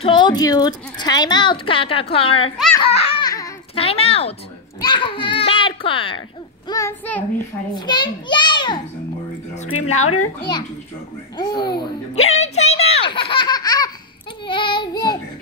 told you, time out, Kaka car. Time out. Bad car. Mom Why said, were you fighting with scream, him? yeah! Because I'm worried that our Scream louder? people Yeah. into his drug ring. So I want to give my- You're in time out.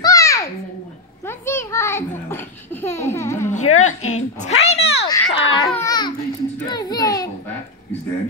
Hard! And then what? Mom said hard. Now, You're in time out, car. Reason to death. The baseball bat. he's dead?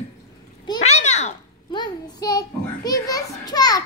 Time out. Mom said, Oh, heaven. Pipo's truck.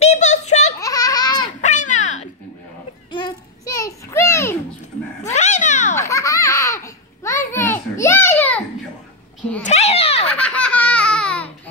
Pipo's truck. Time out. Everything we are. Mom said, I had scream! troubles with the mask. Time out. Mom Mask said, surgery yeah! Didn't kill her. Can't Time out. All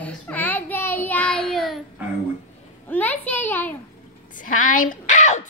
this way. Mom said, yeah! I would. Mom said, yeah! Time out.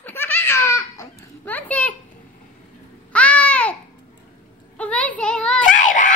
Mom said, hi! Mom said, hi! Time out.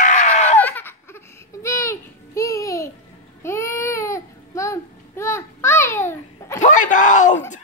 Mom, you are higher! Time out.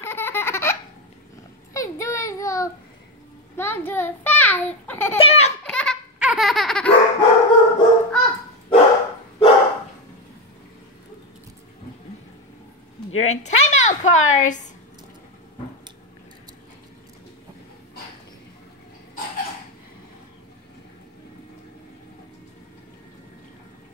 Let's do it so. Mom, do it fast! oh. You're in timeout, cars.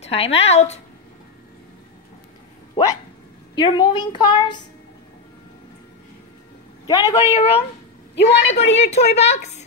Time out. What? You're moving cars? Do you want to go to your room? You want to go to your toy box?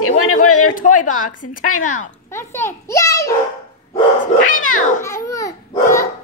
They want to go to their toy box and time out. Mom said, yeah! Time out. I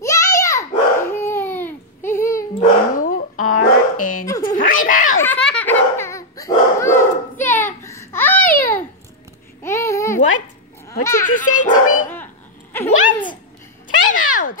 yeah! You are in time out. Mom said, higher! What? What did you say to me? What? Time out.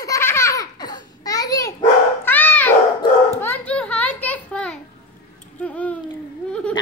I did hard. Want to hard this one.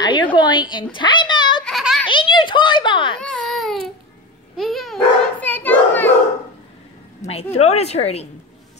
Now you're going in timeout in your toy box. Mom said that My throat is hurting.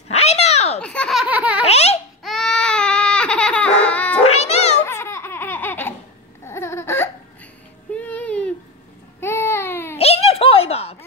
Timeout. one. Hey? Time. In your toy box.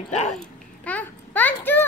Like that. Huh? One, two!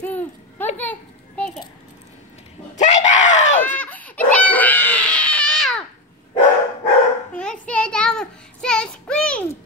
Hmm. One, two, take it. Time out. Down! Let's say that one. Say scream.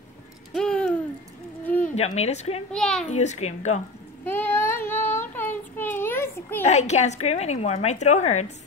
Mm. Mm. You want me to scream? Yeah. You scream. Go. No, no, don't scream. You scream. I can't scream anymore. My throat hurts.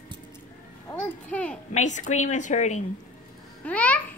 Okay. My scream is hurting. Huh?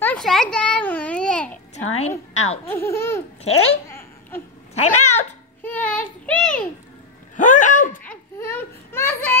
Let's try that one. Yeah. Time out. Okay? Time out. Time out. Mother,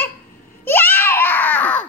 yeah!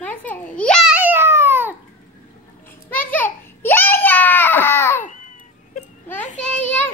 Mother, yeah! Mother, yeah! Mother, yeah!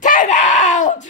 Time out.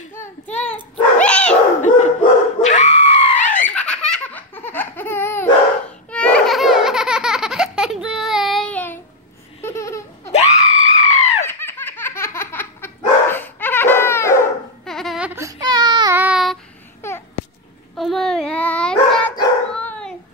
Oh my god, that's the one.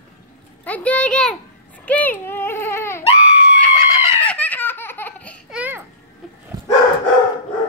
Let's do it again. Scream.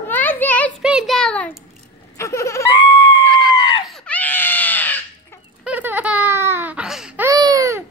What's the scream that one?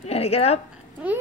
You want to get up? I'm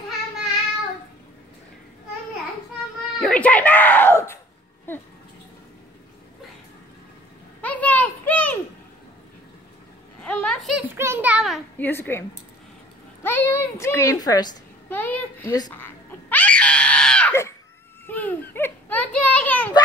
time out. I'm time out. You're in time out. What's that scream? Um, I should scream that one. You scream. You scream? Scream first. You? You Hmm. Do it again.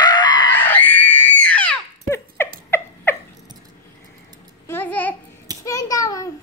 What's it? Scream that one.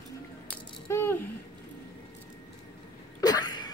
Hmm.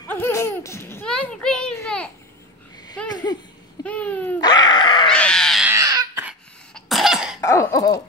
Let's scream it. Hmm. Hmm. Oh.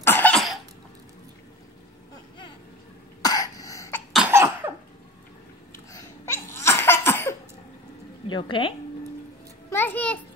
You okay?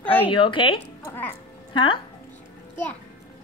Are you okay? Huh? Yeah.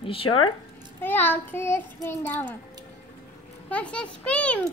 You sure? Yeah, to the screen that one. What's the scream?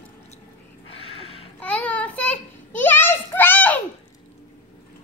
And I said, yeah, scream!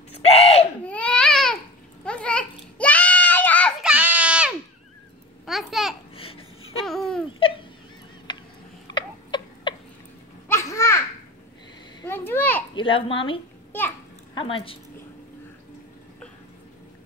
Scream! Yeah! What's it? Yeah, yeah, scream! What's it? Mm-mm. Aha! Let's do it. You love mommy? How much?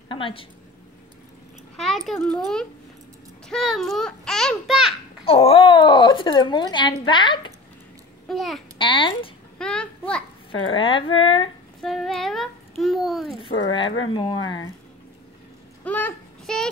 How much? How to moon, to the moon and back. Oh, to the moon and back? Yeah. And Huh? What? forever, Forever more. forevermore. Mom, say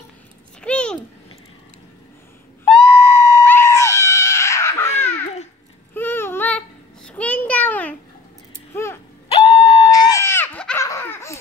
scream. Hmm, Mom, scream down. Hmm.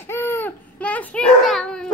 Hmm, Mom, scream down.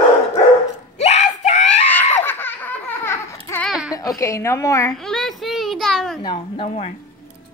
Okay, no more. Mom, scream down. No, no more.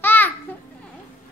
Ah,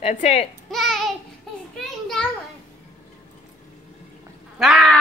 That's it. no, scream down. Ah!